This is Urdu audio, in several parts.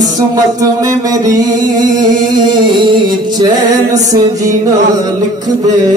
قسمت میں میری چین سے جینا لکھ دے۔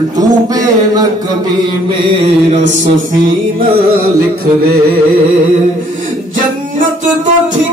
ڈوبے نہ کبھی میرا سفینہ لکھ دے۔ جنت تو تھی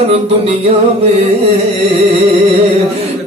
ہے مگر دنیا میں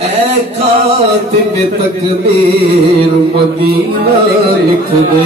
اے خاتم تکبیر مدینہ لکھ دے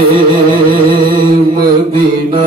مدینہ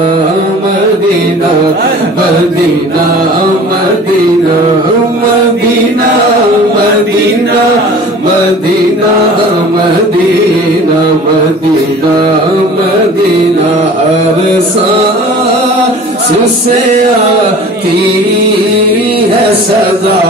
مدینہ مدینہ مدینہ مدینہ مدینہ مدینہ مدینہ مدینہ مدینہ ہر سے آتی سزا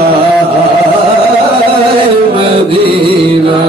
مدینہ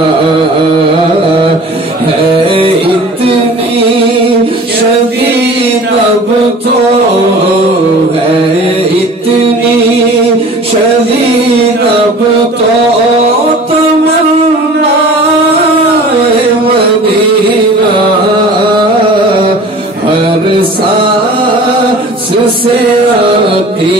ہے۔ اتنی شدید اب تو ہے۔ اتنی شدید اب تو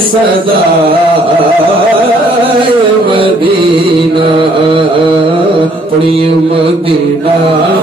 صدا مدینہ پڑھیے مدینہ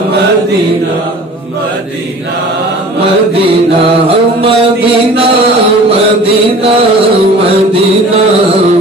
مدینہ مدینہ مدینہ مدینہ مدینہ مدینہ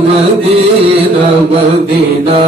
مدینہ مدینہ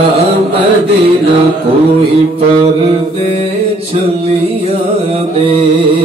مدینہ کوئی پردے چلیا دے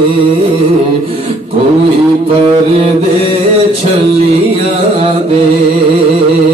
be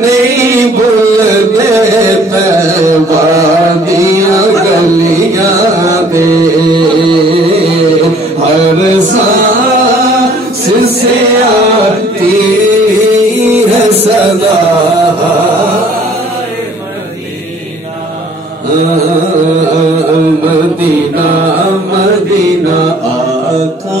مدینہ مدینہ آقا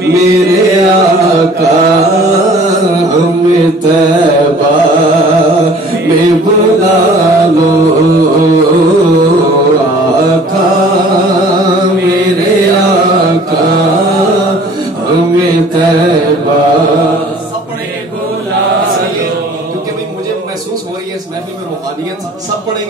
میرے آقا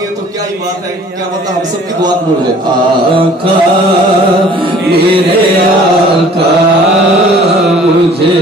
گے تو کیا ہی بات ہے؟ کیا پتا ہم سب کی دعا قبول ہو جائے۔ آقا میرے آقا مجھے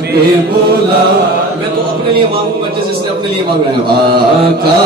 میں بلا۔ میں تو اپنے لیے مانگوں گا جس نے اپنے لیے مانگ رہے ہو آقا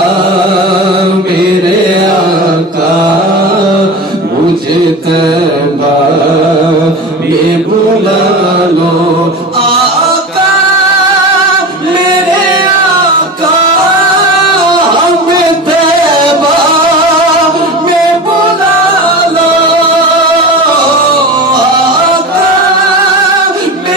میرے آقا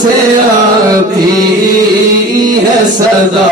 سے آتی ہے صدا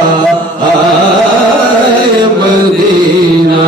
آئے مدینہ۔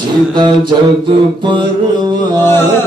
جیتا جگ پروائے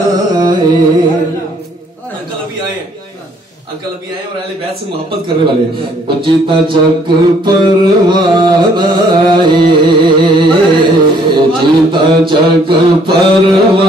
انکل ابھی آئے انکل ابھی آئے ہیں اور اہل بیت سے محبت کرنے والے ہیں۔ جیتا جگ پروانہ جیتا جگ پروانہ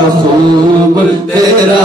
خوب تیرا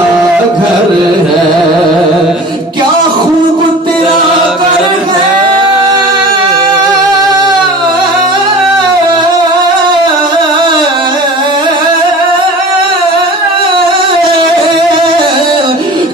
گھر ہے۔ کیا خوب تیرا گھر ہے۔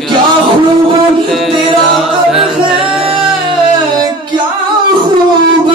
کیا خوب تیرا گھر ہے۔ کیا خوب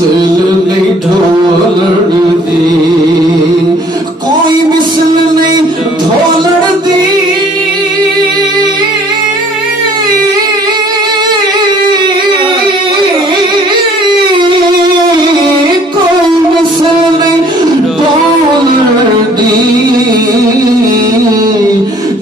مثل نہیں ڈھولن دی۔ کوئی مثل نہیں ڈھولن دی۔ کوئی مثل نہیں ڈھولن دی۔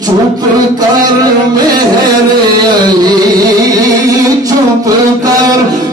چپ کر مہر علی، چپ کر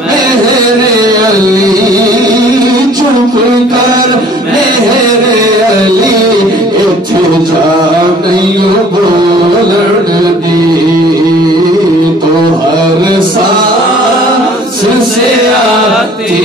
سانس سے آتی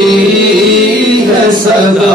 ہے صدا۔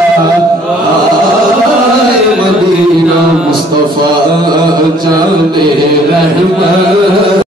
آئے مدینہ مصطفیٰ جان رحمت